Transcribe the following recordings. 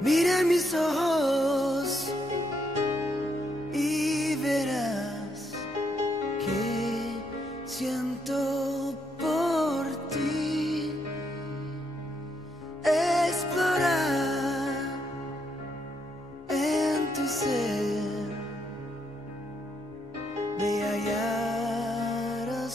Mira mis ojos y verás que siento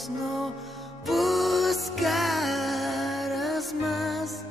No buscarás más.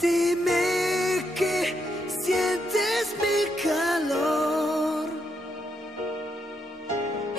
Dime que sientes mi calor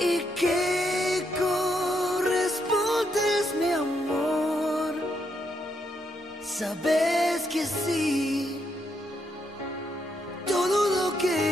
y que correspondes mi amor. Sabes que sí, todo lo que